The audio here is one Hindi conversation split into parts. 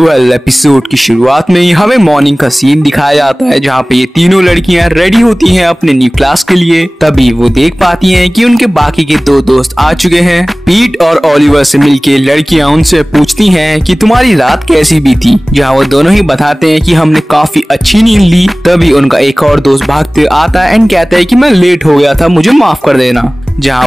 वेल एपिसोड की शुरुआत में ही हमें मॉर्निंग का सीन दिखाया जाता है, जहाँ पे ये तीनों लड़कियाँ रेडी होती हैं अपने न्यू क्लास के लिए। तभी वो देख पाती हैं कि उनके बाकी के दो दोस्त आ चुके हैं। पीट और ओलिवर से मिलके लड़कियाँ उनसे पूछती हैं कि तुम्हारी रात कैसी बीती? जहाँ वो दोनों ही बताते हैं कि हमने काफ़ी अच्छी नींद ली। तभी उनका एक और दोस्त भागते आता है एंड कहता है कि मैं लेट हो गया था, मुझे माफ़ कर देना। जहाँ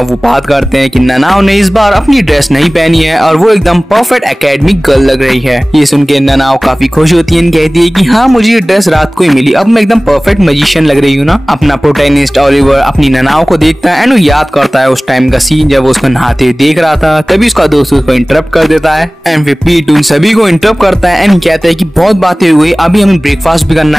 वो बात करते हैं कि ननाव ने इस बार अपनी ड्रेस नहीं पहनी है और वो एकदम परफेक्ट एकेडमिक गर्ल लग रही है। ये सुन के ननाव काफ़ी खुश होती है। कहती है कि हाँ मुझे ये ड्रेस रात को ही मिली। अब मैं एकदम परफेक्ट मजिशियन लग रही हूँ ना। अपना प्रोटेनिस्ट ओलिवर अपनी ननाव को देखता है एंड वो याद करता है उस टाइम का सीन जब वो उसको नहाते देख रहा था। तभी उसका दोस्त उसको इंटरप्ट कर देता है एंड फिर पीट उन सभी को इंटरप्ट करता है एंड कहता है की, बहुत बातें हुई। अभी हमें ब्रेकफास्ट भी करना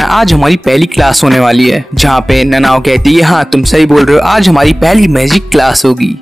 है। आज हमारी पहली क्लास होने वाली है। जहाँ पे ननाव कहती है हाँ तुम सही बोल रहे हो। आज हमारी पहली मैजिक क्लास होगी।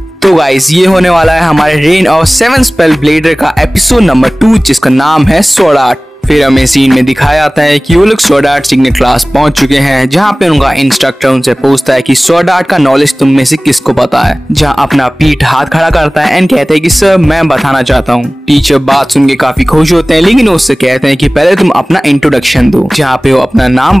तो गाइस ये होने वाला है हमारे रेन और सेवन स्पेल ब्लेडर का एपिसोड नंबर टू जिसका नाम है सोडाट फिर हमें सीन में दिखाया जाता है कि वो लोग सोडाट सीखने क्लास पहुँच चुके हैं, जहाँ पे उनका इंस्ट्रक्टर उनसे पूछता है कि सोडाट का नॉलेज तुम में से किसको पता है? जहाँ अपना पीठ हाथ खड़ा करता है एंड कहते हैं कि सर मैं बताना चाहता हूँ। टीचर बात सुन के काफ़ी खुश होते हैं, लेकिन उससे कहते हैं कि, पहले तुम अपना इंट्रोडक्शन दो। जहाँ पे वो अपना नाम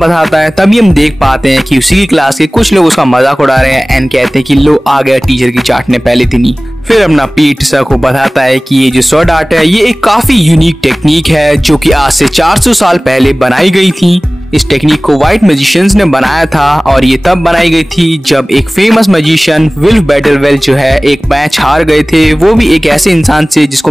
बताता है, तभी हम देख पाते हैं कि उसी क्लास के कुछ लोग उसका मज़ाक उड़ा रहे हैं एंड कहते हैं कि, लो, आ गया टीचर की चाटने, पहले दिन फिर अपना पीठ सर को बताता है कि ये जो सॉर्ड आर्ट है, ये एक काफ़ी यूनिक टेक्निक है, जो कि आज से 400 साल पहले बनाई गई थी। इस टेक्निक को व्हाइट मजिशियंस ने बनाया था और ये तब बनाई गई थी जब एक फ़ेमस मैजिशियन विल्फ बैटलवेल जो है, एक मैच हार गए थे। वो भी एक ऐसे इंसान से जिसको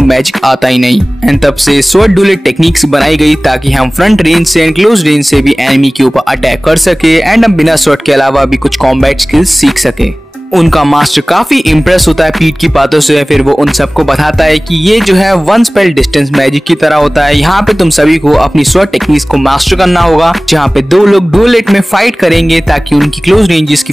मैजिक आता ही नहीं। एंड तब से स्वॉर्ड डुलेट टेक्निक्स बनाई गई ताकि हम फ्रंट रेंज से एंड क्लोज रेंज से भी एनिमी के ऊपर अटैक कर सके एंड हम बिना स्वॉर्ड के अलावा भी कुछ कॉम्बैट स्किल्स सीख सके। उनका मास्टर काफ़ी इम्प्रेस होता है पीट की बातों से, फिर वो उन सबको बताता है कि ये जो है वन स्पेल डिस्टेंस मैजिक की तरह होता है। यहाँ पे तुम सभी को अपनी स्वर टेक्निक्स को मास्टर करना होगा, जहाँ पे दो लोग डुएलेट में फाइट करेंगे ताकि उनकी क्लोज रेंजेस की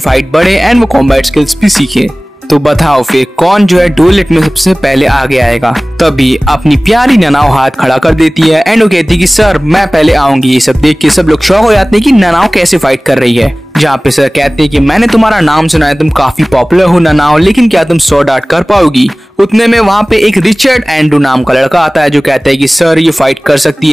फाइट बढ़े एंड वो कॉम्बैट स्किल्स भी सीखे। तो बताओ फिर कौन जो है डोलेट में सबसे पहले आगे आएगा? तभी अपनी प्यारी ननाव हाथ खड़ा कर देती है एंड वो कहती है कि, सर, मैं पहले आऊँगी। ये सब देख के सब लोग शौक हो जाते हैं कि ननाव कैसे फाइट कर रही है। जहाँ पे सर कहते हैं कि मैंने तुम्हारा नाम सुना है, तुम काफ़ी पॉपुलर हो ननाव लेकिन क्या तुम सौ डाट कर पाओगी? उतने में वहाँ पे एक रिचर्ड एंड्रू नाम का लड़का आता है जो कहता है कि, सर, ये फाइट कर सकती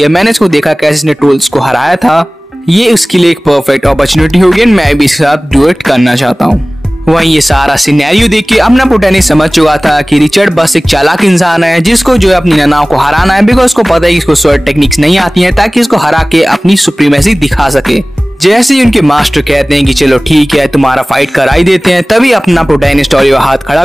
है। मैंने इसको देखा कैसे इसने टोल्स को हराया था। ये उसके लिए एक परफेक्ट अपॉर्चुनिटी होगी मैं भी इसके साथ डुएट करना चाहता हूँ। वहीं ये सारा सिनेरियो देख के अपना पुटैनी समझ चुका था कि रिचर्ड बस एक चालाक इंसान है, जिसको जो है अपनी ननाव को हराना है बिकॉज़ उसको पता है कि इसको स्वर्ड टेक्निक्स नहीं आती हैं, ताकि इसको हरा के अपनी सुप्रीमेसी दिखा सके। जैसे ही उनके मास्टर कहते हैं कि चलो ठीक है, तुम्हारा फाइट कराई देते हैं, तभी अपना प्रोटेन स्टोरी हाथ खड़ा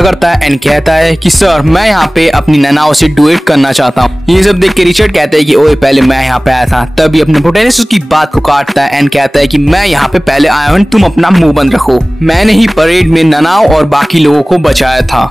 करता है एंड कहता है कि सर मैं यहाँ पे अपनी ननाओ से डुएट करना चाहता हूँ। ये सब देख के रिचर्ड कहता है कि, ओए, पहले मैं यहाँ पे आया था। तभी अपने प्रोटेनिस उसकी बात को काटता है एंड कहता है कि, मैं यहाँ पे पहले आया हूँ, तुम अपना मुँह बंद रखो। मैंने ही परेड में ननाओ और बाकी लोगों को बचाया था।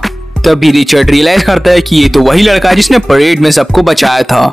तभी रिचर्ड रियलाइज़ करता है कि ये तो वही लड़का है जिसने परेड में सबको बचाया था।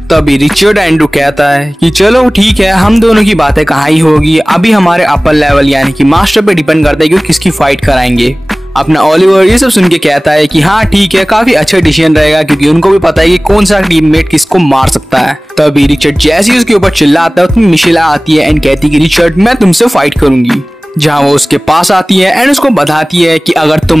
तभी रिचर्ड एंड्रू कहता है कि चलो ठीक है, हम दोनों की बातें कहा ही होगी। अभी हमारे अपर लेवल यानी कि मास्टर पे डिपेंड करता है कि किसकी फाइट कराएँगे। अपना ओलिवर ये सब सुन के कहता है कि हाँ ठीक है, काफ़ी अच्छा डिसीज़न रहेगा क्योंकि उनको भी पता है कि कौन सा टीममेट किसको मार सकता है। तभी रिचर्ड जैसे ही उसके ऊपर चिल्लाता है, उसमें मिशिला आती है एंड कहती है कि, रिचर्ड, मैं तुमसे फाइट करूँगी। जहाँ वो उसके पास आती है एंड उसको बताती है कि अगर तुम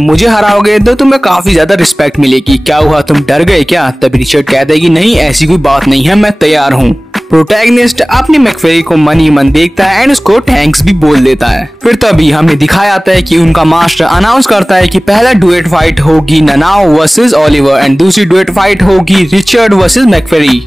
मुझे हराओगे तो तुम्हें काफ़ी ज़्यादा रिस्पेक्ट मिलेगी। क्या हुआ, तुम डर गए क्या? तभी रिचर्ड कहता है कि नहीं, ऐसी कोई बात नहीं है, मैं तैयार हूँ। प्रोटैगनिस्ट अपनी मैकफेरी को मन ही मन देखता है एंड उसको थैंक्स भी बोल देता है। फिर तभी हमें दिखाया जाता है कि उनका मास्टर अनाउंस करता है कि पहला डुएट फाइट होगी ननाओ वर्सेस ओलिवर एंड दूसरी डुएट फाइट होगी रिचर्ड वर्सेस मैकफेरी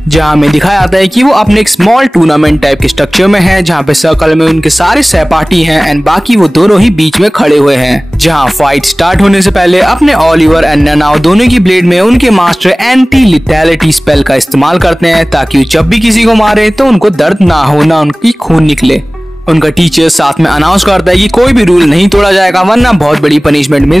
जहाँ हमें दिखाया जाता है कि वो अपने एक स्मॉल टूर्नामेंट टाइप के स्ट्रक्चर में है, जहाँ पे सर्कल में उनके सारे सहपाठी हैं एंड बाकी वो दोनों ही बीच में खड़े हुए हैं। जहाँ फाइट स्टार्ट होने से पहले अपने ओलिवर एंड ननाव दोनों की ब्लेड में उनके मास्टर एंटी लिथैलिटी स्पेल का इस्तेमाल करते हैं, ताकि जब भी किसी को मारे तो उनको दर्द ना हो, ना उनकी खून निकले। उनका टीचर साथ में अनाउंस करता है कि कोई भी रूल नहीं तोड़ा जाएगा, वरना बहुत बड़ी पनिशमेंट मिल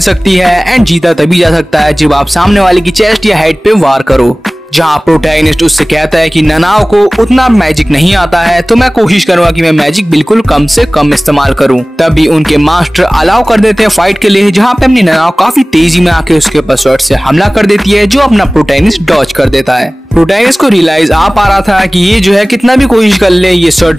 सकती है एंड जीता तभी जा सकता है जब आप सामने वाले की चेस्ट या हेड पे वार करो। जहाँ प्रोटैगनिस्ट उससे कहता है कि ननाओ को उतना मैजिक नहीं आता है तो मैं कोशिश करूँगा कि मैं मैजिक बिल्कुल कम से कम इस्तेमाल करूँ। तभी उनके मास्टर अलाउ कर देते हैं फाइट के लिए, जहाँ पे अपनी ननाओ काफ़ी तेज़ी में आके उसके ऊपर से हमला कर देती है, जो अपना प्रोटैगनिस्ट डॉच कर देता है। प्रोटैगनिस्ट को रियलाइज़ आ पा रहा था कि ये जो है कितना भी कोशिश कर ले, ये सर्ट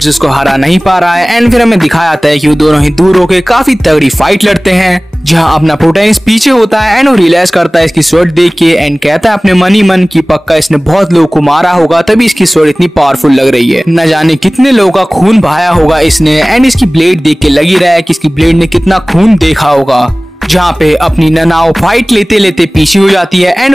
जिसको हरा नहीं पा रहा है। एंड फिर हमें दिखाया जाता है कि वो दोनों ही दूर होकर काफ़ी तगड़ी फाइट लड़ते हैं, जहाँ अपना पोटेंस पीछे होता है एंड वो रियलाइज़ करता है इसकी स्वर्ड देख के एंड कहता है अपने मन ही मन की पक्का इसने बहुत लोगों को मारा होगा, तभी इसकी स्वर्ड इतनी पावरफुल लग रही है। न जाने कितने लोगों का खून बहाया होगा इसने एंड इसकी ब्लेड देख के लगी रहा है कि इसकी ब्लेड ने कितना खून देखा होगा। जहाँ पे अपनी ननाओ फाइट लेते लेते पीछे हो जाती है एंड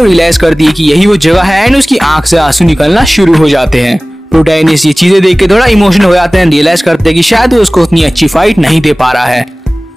रियलाइज़ करती है कि यही वो जगह है एंड उसकी आँख से आँसू निकलना शुरू हो जाते हैं। प्रोटेनिस ये चीज़ें देख के थोड़ा इमोशनल हो जाते हैं रियलाइज़ करते हैं कि शायद वो उसको उतनी अच्छी फाइट नहीं दे पा रहा है।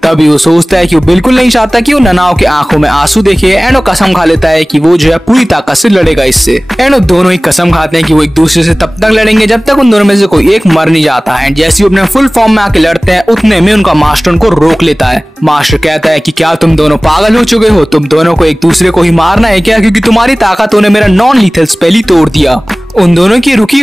तभी वो सोचता है कि वो बिल्कुल नहीं चाहता कि वो ननाओ के आँखों में आँसू देखे एंड वो कसम खा लेता है कि वो जो है पूरी ताकत से लड़ेगा इससे। एंड वो दोनों ही कसम खाते हैं कि वो एक दूसरे से तब तक लड़ेंगे जब तक उन दोनों में से कोई एक मर नहीं जाता। है जैसे वो अपने फुल फॉर्म में आके लड़ते हैं, उतने में उनका मास्टर उनको रोक लेता है। मास्टर कहता है कि क्या तुम दोनों पागल हो चुके हो? तुम दोनों को एक दूसरे को ही मारना है क्या? क्योंकि तुम्हारी ताकतों ने मेरा नॉन लीथल स्पेल ही तोड़ दिया। उन दोनों की रुकी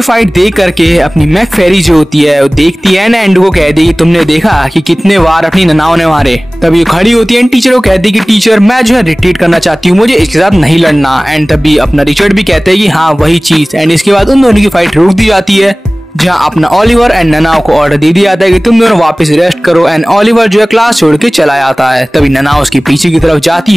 फाइट देख करके अपनी मैक फेरी जो होती है, वो देखती है ना एंड को कहती है तुमने देखा कि कितने बार अपनी ननाओं ने मारे? तभी खड़ी होती है टीचर को कहती है कि टीचर मैं जो है रिट्रीट करना चाहती हूँ, मुझे इसके साथ नहीं लड़ना. एंड तभी अपना रिचर्ड भी कहते हैं कि हाँ वही चीज़. एंड इसके बाद उन दोनों की फाइट रोक दी जाती है, जहाँ अपना ओलिवर एंड ननाओ को ऑर्डर दे दिया जाता है कि, तुम दोनों वापस रेस्ट करो. एंड ओलिवर जो है क्लास छोड़ के चला जाता है, तभी ननाओ उसके पीछे की तरफ़ जाती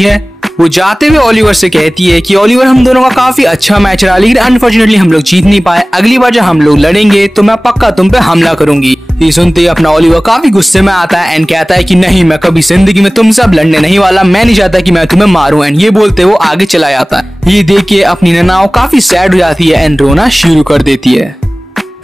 है। वो जाते हुए ओलिवर से कहती है कि ओलिवर, हम दोनों का काफ़ी अच्छा मैच रहा, लेकिन अनफॉर्चुनेटली हम लोग जीत नहीं पाए। अगली बार जब हम लोग लड़ेंगे तो मैं पक्का तुम पे हमला करूँगी। ये सुनते ही अपना ओलिवर काफ़ी गुस्से में आता है एंड कहता है कि नहीं, मैं कभी ज़िंदगी में तुमसे अब लड़ने नहीं वाला। मैं नहीं चाहता कि मैं तुम्हें मारूं। एंड ये बोलते वो आगे चला जाता है। ये देख के अपनी ननाओ काफ़ी सैड हो जाती है एंड रोना शुरू कर देती है।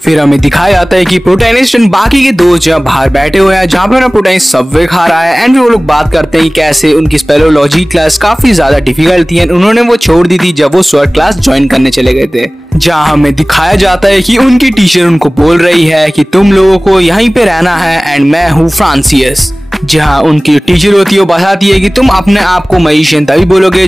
फिर हमें दिखाया जाता है कि प्रोटेनिस्ट एंड बाकी के दोस्त जहाँ बाहर बैठे हुए हैं, जहाँ पे अपना प्रोटेनिस्ट सबवे खा रहा है एंड वो लोग बात करते हैं कि कैसे उनकी स्पेलोलॉजी क्लास काफ़ी ज़्यादा डिफ़िकल्ट थी एंड उन्होंने वो छोड़ दी थी जब वो स्वर्ड क्लास ज्वाइन करने चले गए थे। जहाँ हमें दिखाया जाता है कि उनकी टीचर उनको बोल रही है कि तुम लोगों को यहीं पे रहना है एंड मैं हूँ फ्रांसियस जहाँ उनकी टीचर होती है, वो बताती है कि तुम अपने आप को मईशियन तभी बोलोगे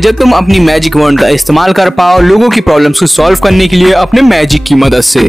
जब तुम अपनी मैजिक वर्ड का इस्तेमाल कर पाओ लोगों की प्रॉब्लम्स को सॉल्व करने के लिए अपने मैजिक की मदद से।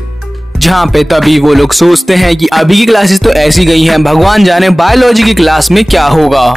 जहाँ पे तभी वो लोग सोचते हैं कि अभी की क्लासेस तो ऐसी गई हैं, भगवान जाने बायोलॉजी की क्लास में क्या होगा।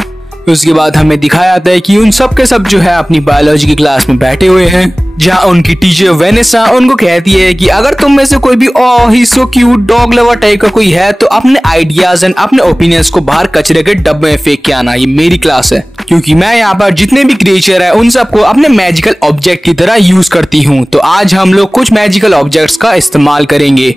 उसके बाद हमें दिखाया जाता है कि उन सब के सब जो है अपनी बायोलॉजी की क्लास में बैठे हुए हैं। जहाँ उनकी टीचर वेनेसा उनको कहती है कि अगर तुम में से कोई भी ओ he so cute dog lover type का कोई है तो अपने आइडियाज़ एंड अपने ओपिनियंस को बाहर कचरे के डब्बे में फेंक के आना, ये मेरी क्लास है। क्योंकि मैं यहाँ पर जितने भी क्रिएचर है, उन सबको अपने मैजिकल ऑब्जेक्ट की तरह यूज़ करती हूँ। तो आज हम लोग कुछ मैजिकल ऑब्जेक्ट्स का इस्तेमाल करेंगे।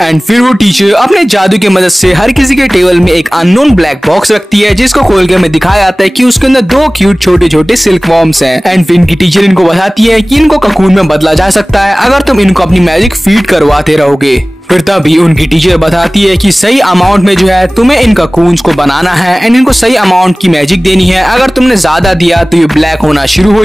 एंड फिर वो टीचर अपने जादू की मदद से हर किसी के टेबल में एक अननोन ब्लैक बॉक्स रखती है, जिसको खोल के हमें दिखाया जाता है कि उसके अंदर दो क्यूट छोटे छोटे सिल्क वॉर्म्स हैं। एंड फिर इनकी टीचर इनको बताती है कि इनको ककून में बदला जा सकता है अगर तुम इनको अपनी मैजिक फ़ीड करवाते रहोगे। फिर तभी उनकी टीचर बताती है कि सही अमाउंट में जो है, तुम्हें इनका कूंज को बनाना है। एंड इनको सही अमाउंट की मैजिक देनी है। अगर तुमने ज़्यादा दिया तो ये ब्लैक होना शुरू हो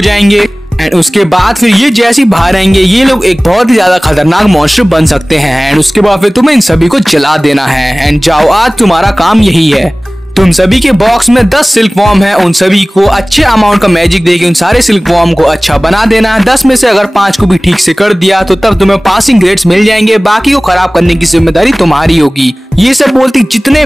जाएँगे। एंड उसके बाद फिर ये जैसे ही बाहर आएँगे, ये लोग एक बहुत ही ज़्यादा खतरनाक मॉन्स्टर बन सकते हैं। एंड उसके बाद फिर तुम्हें इन सभी को जला देना है। एंड जाओ, आज तुम्हारा काम यही है। तुम सभी के बॉक्स में 10 सिल्क वॉर्म है। उन सभी को अच्छे अमाउंट का मैजिक देके उन सारे सिल्क वॉर्म को अच्छा बना देना। है दस में से अगर पाँच को भी ठीक से कर दिया तो तब तुम्हें पासिंग ग्रेड्स मिल जाएँगे। बाकी को खराब करने की ज़िम्मेदारी तुम्हारी होगी। ये सब बोलती, जितने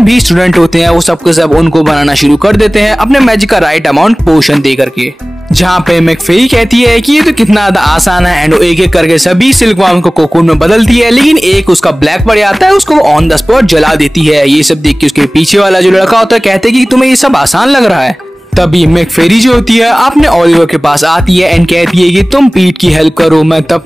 भी स्टूडेंट होते हैं, वो सबके सब उनको बनाना शुरू कर देते हैं अपने मैजिक का राइट अमाउंट पोषण दे करके जहाँ पे मैकफेरी कहती है कि ये तो कितना ज़्यादा आसान है एंड एक एक करके सभी सिल्क वार्म को कोकून में बदलती है, लेकिन एक उसका ब्लैक पड़ जाता है, उसको ऑन द स्पॉट जला देती है। ये सब देख के उसके पीछे वाला जो लड़का होता है, कहते हैं कि तुम्हें ये सब आसान लग रहा है। तभी मैकफेरी जो होती है, अपने ओलिवर के पास आती है एंड कहती है कि तुम पीट की हेल्प करो, मैं तब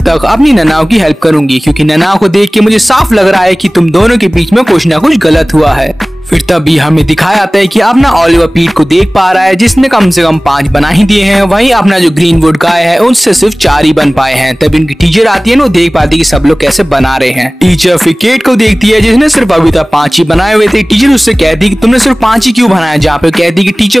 तक अपनी ननाव की हेल्प करूँगी, क्योंकि ननाव को देख के मुझे साफ़ लग रहा है कि तुम दोनों के बीच में कुछ ना कुछ गलत हुआ है। फिर तभी हमें दिखाया जाता है कि अपना ओलिवर पीट को देख पा रहा है, जिसने कम से कम पाँच बना ही दिए हैं। वहीं अपना जो ग्रीन वुड गाय है, उससे सिर्फ़ चार ही बन पाए हैं। तभी उनकी टीचर आती है ना देख पाती है कि सब लोग कैसे बना रहे हैं। टीचर फिर केट को देखती है, जिसने सिर्फ़ अभी तक पाँच ही बनाए हुए थे। टीचर उससे कहती है कि, तुमने सिर्फ़ पाँच ही क्यों बनाया? जहाँ पे कहती है कि, टीचर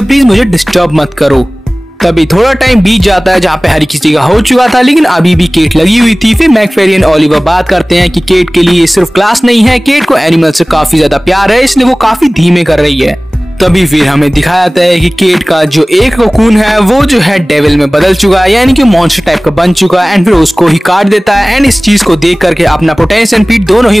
प्लीज़ मुझे डिस्टर्ब मत करो। तभी थोड़ा टाइम बीत जाता है जहाँ पे हर किसी का हो चुका था, लेकिन अभी भी केट लगी हुई थी। फिर मैकफेरियन ओलिवर बात करते हैं कि केट के लिए सिर्फ़ क्लास नहीं है। केट को एनिमल से काफ़ी ज़्यादा प्यार है, इसलिए वो काफ़ी धीमे कर रही है। तभी फिर हमें दिखाया जाता है कि केट का जो एक कोकून है, वो जो है डेविल में बदल चुका है, यानी कि मॉन्स्टर टाइप का बन चुका है एंड फिर उसको ही काट देता है एंड इस चीज़ को देख करके अपना एंड पीट दोनों ही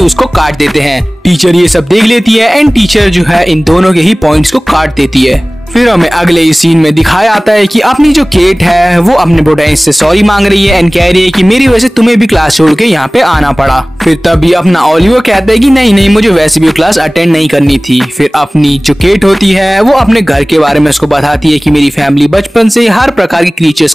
उसको काट देते हैं। टीचर ये सब देख लेती है एंड टीचर जो है इन दोनों के ही पॉइंट्स को काट देती है। फिर हमें अगले ही सीन में दिखाया आता है कि अपनी जो केट है, वो अपने प्रोटेंस से सॉरी मांग रही है एंड कह रही है कि मेरी वजह से तुम्हें भी क्लास छोड़ के यहाँ पे आना पड़ा। फिर तभी अपना ओलिवर कहता है कि नहीं नहीं, मुझे वैसे भी क्लास अटेंड नहीं करनी थी। फिर अपनी जो केट होती है, वो अपने घर के बारे में उसको बताती है कि मेरी फैमिली बचपन से हर प्रकार के क्रीचर्स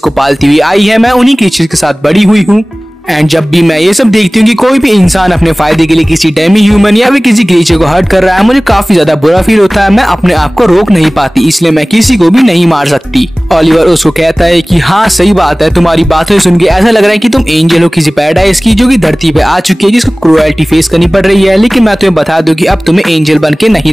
को पालती हुई आई है, मैं उन्हीं क्रीचर्स के साथ बड़ी हुई हूँ। एंड जब भी मैं ये सब देखती हूँ कि कोई भी इंसान अपने फ़ायदे के लिए किसी डेमी ह्यूमन या फिर किसी क्रीचर को हर्ट कर रहा है, मुझे काफ़ी ज़्यादा बुरा फील होता है। मैं अपने आप को रोक नहीं पाती, इसलिए मैं किसी को भी नहीं मार सकती। ऑलिवर उसको कहता है कि हाँ सही बात है, तुम्हारी बातें सुन के ऐसा लग रहा है कि तुम एंजल हो किसी पैराडाइज की, जो कि धरती पे आ चुकी है, जिसको क्रुएल्टी फेस करनी पड़ रही है। लेकिन मैं तुम्हें बता दूँ कि अब तुम्हें एंजल बन के नहीं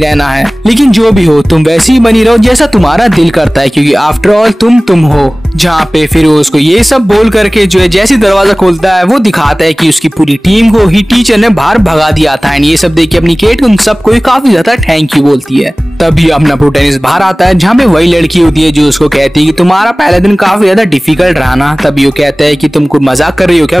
रहना है। लेकिन जो भी हो, तुम वैसे ही बनी रहो जैसा तुम्हारा दिल करता है, क्योंकि आफ्टर ऑल तुम तुम हो। जहाँ पे फिर उसको ये सब बोल करके जो है, जैसे दरवाज़ा खोलता है, वो दिखाता है कि उसकी पूरी टीम को ही टीचर ने बाहर भगा दिया था। एंड ये सब देख के अपनी केट उन सबको काफ़ी ज़्यादा थैंक यू बोलती है। तभी अपना प्रोटेनिस बाहर आता है, जहाँ पे वही लड़की होती है जो उसको कहती है कि तुम्हारा पहला दिन काफ़ी ज़्यादा डिफ़िकल्ट रहा ना। तभी वो कहता है कि तुम कुछ मज़ाक कर रही हो क्या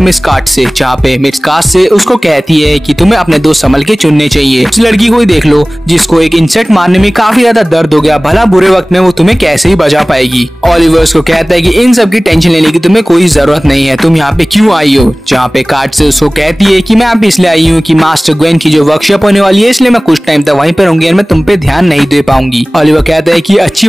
मिस काट से? जहाँ पे मिस काट से उसको कहती है कि तुम्हें अपने दोस्त संभल के चुनने चाहिए। उस लड़की को ही देख लो, जिसको एक इंसेक्ट मारने में काफ़ी ज़्यादा दर्द हो गया। भला बुरे वक्त में वो तुम्हें कैसे ही बजा पाएगी। ऑलिवर उसको कहता है कि इन सब की टेंशन लेने की तुम्हें कोई ज़रूरत नहीं है। तुम यहाँ पे क्यों आई हो? जहाँ पे कार्ड से उसको कहती है कि मैं आप इसलिए आई हूँ कि मास्टर ग्वेन की जो वर्कशॉप होने वाली है, इसलिए मैं कुछ टाइम तक वहीं पर रहूँगी और मैं तुम पे ध्यान नहीं दे पाऊँगी। ऑलिवर कहता है की अच्छी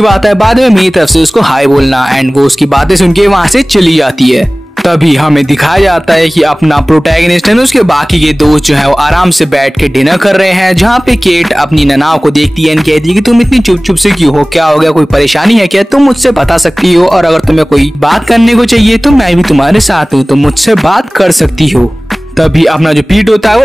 बात है, बाद में मेरी तरफ़ से उसको हाई बोलना। एंड वो उसकी बातें सुन के वहाँ से चली जाती है। तभी हमें दिखाया जाता है कि अपना प्रोटैगनिस्ट है उसके बाकी के दोस्त जो है, वो आराम से बैठ के डिनर कर रहे हैं, जहाँ पे केट अपनी ननाव को देखती है कहती है कि तुम इतनी चुप चुप से क्यों हो? क्या हो गया? कोई परेशानी है क्या? तुम मुझसे बता सकती हो, और अगर तुम्हें कोई बात करने को चाहिए तो मैं भी तुम्हारे साथ हूँ, तुम मुझसे बात कर सकती हो। तभी अपना जो पीट होता है वो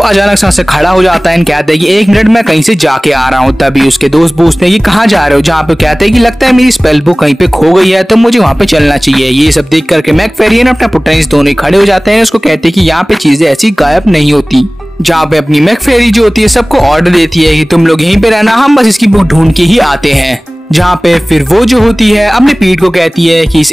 अचानक से खड़ा हो जाता है। कहता है कि एक मिनट मैं कहीं से जाके आ रहा हूँ। तभी उसके दोस्त पूछते हैं कि कहाँ जा रहे हो? जहाँ पे कहते हैं कि लगता है मेरी स्पेल बुक कहीं पे खो गई है तो मुझे वहाँ पे चलना चाहिए। ये सब देख करके मैक फेरियन अपना पुटेंस दोनों खड़े हो जाते हैं। उसको कहते हैं कि यहाँ पे चीज़ें ऐसी गायब नहीं होती। जहाँ पे अपनी मैक फेरी जो होती है, सबको ऑर्डर देती है कि तुम लोग यहीं पे रहना, हम बस इसकी बुक ढूंढ के ही आते हैं। जहाँ पे फिर वो जो होती है, अपने पीठ को कहती है कि इस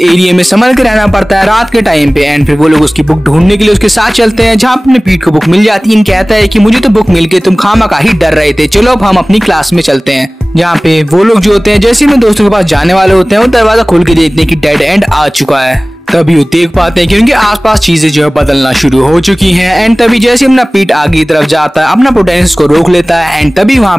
एरिया में संभल के रहना पड़ता है रात के टाइम पे। एंड फिर वो लोग उसकी बुक ढूँढने के लिए उसके साथ चलते हैं, जहाँ अपने पीठ को बुक मिल जाती है। कहता है कि मुझे तो बुक मिल के तुम खामा का ही डर रहे थे। चलो अब हम अपनी क्लास में चलते हैं। जहाँ पे वो लोग जो होते हैं, जैसे मैं दोस्तों के पास जाने वाले होते हैं, वो दरवाज़ा खोल के देखते हैं कि डेड एंड आ चुका है। तभी वो देख पाते हैं कि उनके आसपास चीज़ें जो है बदलना शुरू हो चुकी हैं। एंड तभी जैसे अपना पीठ आगे की तरफ़ जाता है, अपना पोटेंस को रोक लेता है। एंड तभी वहाँ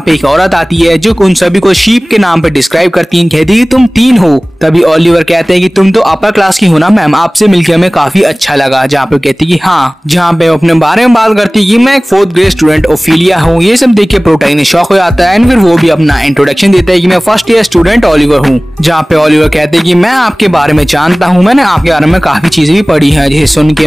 पे एक औरत आती है जो उन सभी को शीप के नाम पर डिस्क्राइब करती है, कहती है तुम तीन हो। तभी ओलिवर कहते हैं कि तुम तो अपर क्लास की हो ना मैम आपसे मिलकर हमें काफ़ी अच्छा लगा। जहाँ पे कहती है हाँ जहाँ पे अपने बारे में बात करती है कि मैं एक फोर्थ ग्रेड स्टूडेंट ओफिलिया हूँ। ये सब देख के प्रोटाइन शौक हो जाता है। एंड फिर वो भी अपना इंट्रोडक्शन देता है की मैं फ़र्स्ट ईयर स्टूडेंट ओलिवर हूँ। जहाँ पे ओलिवर कहते हैं की मैं आपके बारे में जानता हूँ, मैंने आपके बारे में काफ़ी चीज़ें भी पढ़ी हैं। जिसे सुन के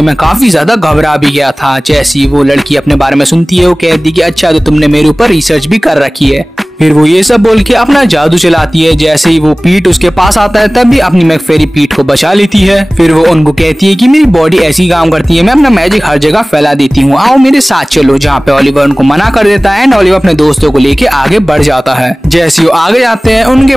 मैं काफ़ी ज़्यादा घबरा भी गया था। जैसी वो लड़की अपने बारे में सुनती है, वो कहती कि अच्छा तो तुमने मेरे ऊपर रिसर्च भी कर रखी है। फिर वो ये सब बोल के अपना जादू चलाती है। जैसे ही वो पीठ उसके पास आता है, तब भी अपनी मैकफेरी पीठ को बचा लेती है। फिर वो उनको कहती है कि मेरी बॉडी ऐसी काम करती है, मैं अपना मैजिक हर जगह फैला देती हूँ। आओ मेरे साथ चलो, जहाँ पे ऑलिवर उनको मना कर देता है एंड ओलिवर अपने दोस्तों को लेके आगे बढ़ जाता है। जैसे वो आगे जाते हैं, उनके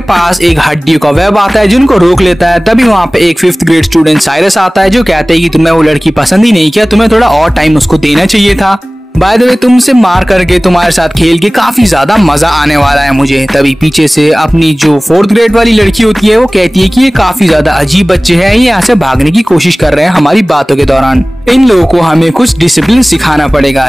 पास एक हड्डी का वेब आता है, जिनको रोक लेता है। तभी वहाँ पे एक फिफ्थ ग्रेड स्टूडेंट साइरस आता है, जो कहते हैं कि तुम्हें वो लड़की पसंद ही नहीं, किया तुम्हें थोड़ा और टाइम उसको देना चाहिए था? बाय द वे तुमसे मार करके तुम्हारे साथ खेल के काफ़ी ज़्यादा मज़ा आने वाला है मुझे। तभी पीछे से अपनी जो फोर्थ ग्रेड वाली लड़की होती है, वो कहती है कि ये काफ़ी ज़्यादा अजीब बच्चे हैं, ये यहाँ से भागने की कोशिश कर रहे हैं हमारी बातों के दौरान। इन लोगों को हमें कुछ डिसिप्लिन सिखाना पड़ेगा।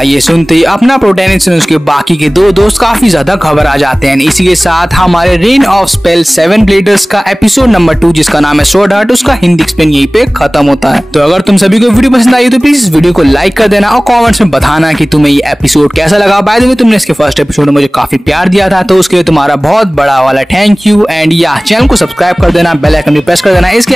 ये सुनते ही अपना प्रोटेनिक्स उसके बाकी के दो दोस्त काफ़ी ज़्यादा घबरा जाते हैं। इसी के साथ हमारे reign of spell seven bladers का एपिसोड नंबर टू जिसका नाम है सोड हार्ट उसका हिंदी एक्सप्लेन यही पे खत्म होता है। तो अगर तुम सभी को वीडियो पसंद आई तो प्लीज़ वीडियो को लाइक कर देना और कॉमेंट्स में बताना की तुम्हें ये एपिसोड कैसा लगा? बाय द तुमने इसके फ़र्स्ट एपिसोड में मुझे काफ़ी प्यार दिया था तो उसके लिए तुम्हारा बहुत बड़ा वाला थैंक यू एंड या चैनल को सब्सक्राइब कर देना बेल आइकन भी प्रेस कर देना, इसके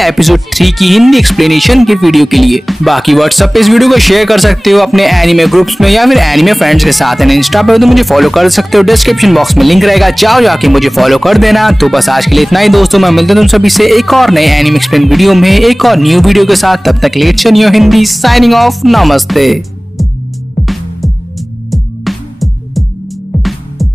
एपिसोड थ्री की हिंदी एक्सप्लेनेशन की वीडियो के लिए। बाकी व्हाट्सएप पे इस वीडियो को शेयर कर सकते हो अपने एनिमे ग्रुप्स में या फिर एनिमे फ्रेंड्स के साथ इंस्टा पे तो मुझे फॉलो कर सकते हो डिस्क्रिप्शन बॉक्स में लिंक रहेगा, जाओ जाके मुझे फॉलो कर देना। तो बस आज के लिए इतना ही दोस्तों, मैं मिलता हूँ सभी से एक और नए एनिमे एक्सप्लेन वीडियो में, एक और न्यू वीडियो के साथ, तब तक लेट चनियो हिंदी साइनिंग ऑफ़ नमस्ते।